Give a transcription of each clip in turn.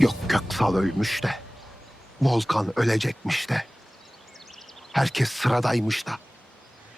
Yok Köksal ölmüş de. Volkan ölecekmiş de. Herkes sıradaymış da.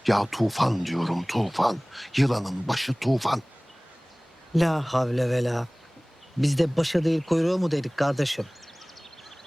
Ya tufan diyorum tufan. Yılanın başı tufan. La havle ve la. Biz de başa değil kuyruğu mu dedik kardeşim?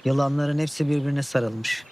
Yılanların hepsi birbirine sarılmış.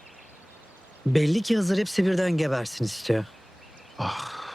Belli ki Hızır hepsi birden gebersin istiyor.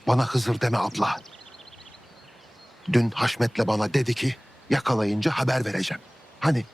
Bana Hızır deme abla. Dün Haşmet'le bana dedi ki yakalayınca haber vereceğim. Hani?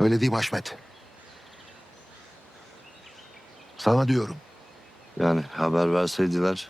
Öyle değil mi Haşmet? Sana diyorum. Yani haber verseydiler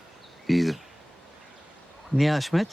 iyiydi. Niye Haşmet?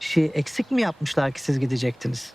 Bir şey eksik mi yapmışlar ki siz gidecektiniz?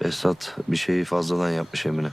Esat bir şeyi fazladan yapmış Emine.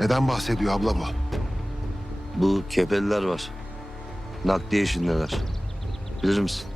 Neden bahsediyor abla bu? Bu kepeliler var. Nakliye işindeler. Bilir misin?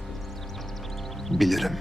Bilirim.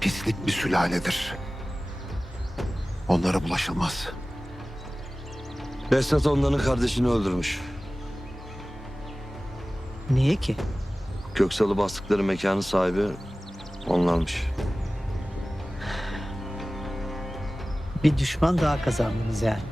Pislik bir sülaledir. Onlara bulaşılmaz. Esat onların kardeşini öldürmüş. Niye ki? Köksal'ı bastıkları mekanın sahibi onlarmış. Bir düşman daha kazandınız yani.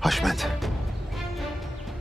Haşmet.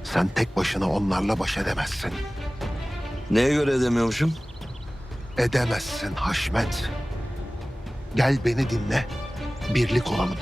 Sen tek başına onlarla baş edemezsin. Neye göre edemiyormuşum? Edemezsin Haşmet. Gel beni dinle. Birlik olalım.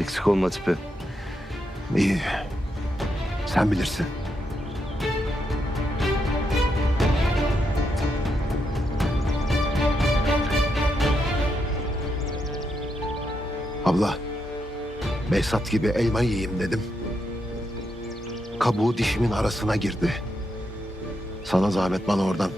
Eksik olma tipi. İyi. Sen bilirsin. Abla, Behzat gibi elma yiyeyim dedim. Kabuğu dişimin arasına girdi. Sana zahmet bana oradan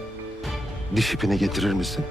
diş ipini getirir misin?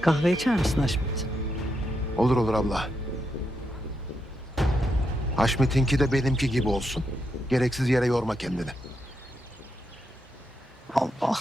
Kahve içer misin Haşmet? Olur olur abla. Haşmet'inki de benimki gibi olsun. Gereksiz yere yorma kendini. Allah.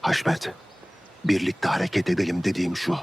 Haşmet, birlikte hareket edelim dediğim şu.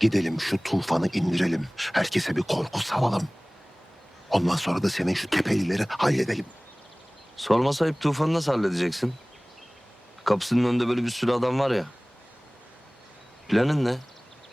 Gidelim şu tufanı indirelim. Herkese bir korku salalım. Ondan sonra da senin şu tepelileri halledelim. Sorma sahip tufanı nasıl halledeceksin? Kapısının önünde böyle bir sürü adam var ya. Planın ne?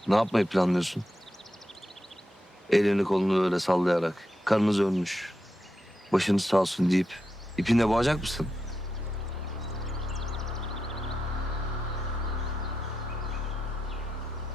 Ne yapmayı planlıyorsun? Elini kolunu öyle sallayarak. Karnınız ölmüş. Başınız sağ olsun deyip ipinle boğacak mısın?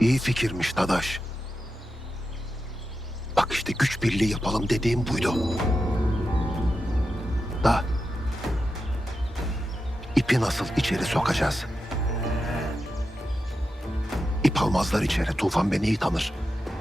İyi fikirmiş Dadaş. Bak işte güç birliği yapalım dediğim buydu. Da ipi nasıl içeri sokacağız? İp almazlar içeri. Tufan beni iyi tanır.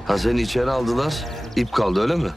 Ha seni içeri aldılar, ip kaldı öyle mi?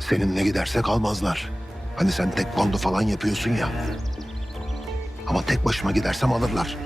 Seninle gidersek almazlar. Hani sen tekvando falan yapıyorsun ya. Ama tek başıma gidersem alırlar.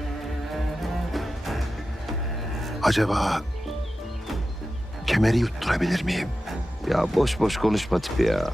Acaba kemeri yutturabilir miyim? Ya boş boş konuşma tipi ya.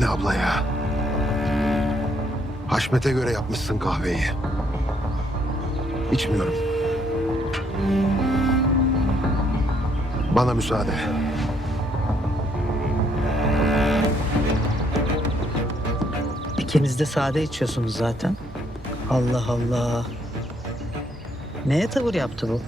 Bu ne abla ya? Haşmet'e göre yapmışsın kahveyi. İçmiyorum. Bana müsaade. İkiniz de sade içiyorsunuz zaten. Allah Allah. Neye tavır yaptı bu?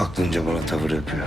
Aklınca bana tavır yapıyor.